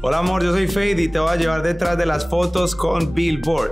Hola amor, yo soy Fade y te voy a llevar detrás de las fotos con Billboard.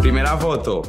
Primera foto.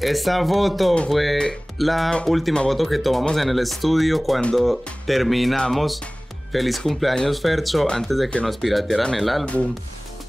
Esta foto fue la última foto que tomamos en el estudio cuando terminamos. Feliz cumpleaños Fercho antes de que nos piratearan el álbum.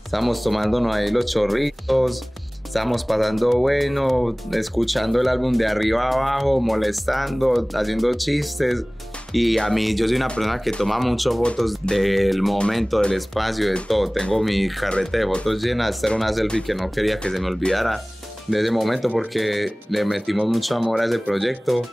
Estamos tomándonos ahí los chorritos, estamos pasando bueno, escuchando el álbum de arriba abajo, molestando, haciendo chistes. Y a mí, yo soy una persona que toma muchas fotos del momento, del espacio, de todo. Tengo mi carrete de fotos llena. Esta era una selfie que no quería que se me olvidara de ese momento porque le metimos mucho amor a ese proyecto.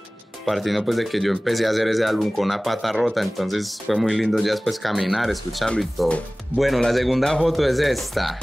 Partiendo pues de que yo empecé a hacer ese álbum con una pata rota, entonces fue muy lindo ya después caminar, escucharlo y todo. Bueno, la segunda foto es esta.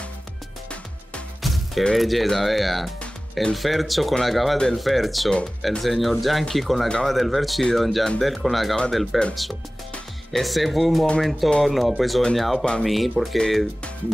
Qué belleza, vea. El Fercho con las gafas del Fercho. El señor Yankee con las gafas del Fercho y Don Yandel con las gafas del Fercho. Ese fue un momento, no, pues soñado para mí, porque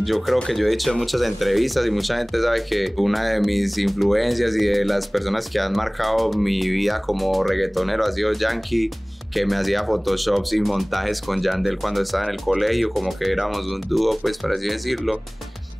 yo creo que yo he dicho en muchas entrevistas y mucha gente sabe que una de mis influencias y de las personas que han marcado mi vida como reggaetonero ha sido Yankee, que me hacía photoshops y montajes con Yandel cuando estaba en el colegio, como que éramos un dúo, pues por así decirlo.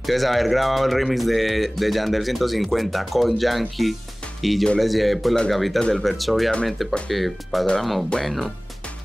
Entonces, haber grabado el remix de, de Yandel 150 con Yankee y yo les llevé pues las gafitas del Fercho, obviamente, para que pasáramos bueno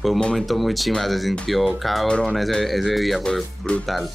fue un momento muy chima, se sintió cabrón ese, ese día, fue brutal.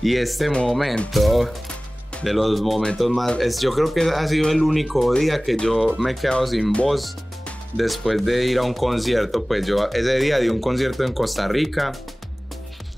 Y este momento, de los momentos más, es, yo creo que ha sido el único día que yo me he quedado sin voz después de ir a un concierto, pues yo ese día di un concierto en Costa Rica,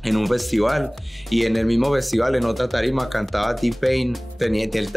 en un festival, y en el mismo festival, en otra tarima, cantaba T-Pain,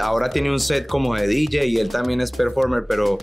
ahora tiene un set como de DJ y él también es performer, pero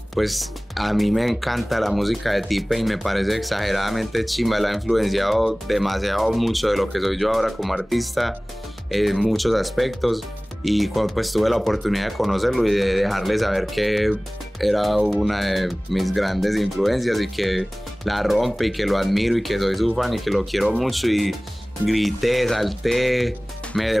pues a mí me encanta la música de T-Pain, me parece exageradamente chimba, la ha influenciado demasiado mucho de lo que soy yo ahora como artista en muchos aspectos y pues tuve la oportunidad de conocerlo y de dejarle saber que era una de mis grandes influencias y que la rompe y que lo admiro y que soy su fan y que lo quiero mucho y grité, salté, me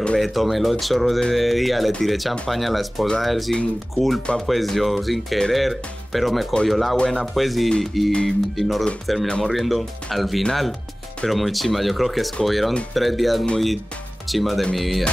retomé los chorros de ese día, le tiré champaña a la esposa de él sin culpa, pues yo sin querer pero me cogió la buena pues y, y, nos terminamos riendo al final, pero muy chima, yo creo que escogieron tres días muy chimas de mi vida.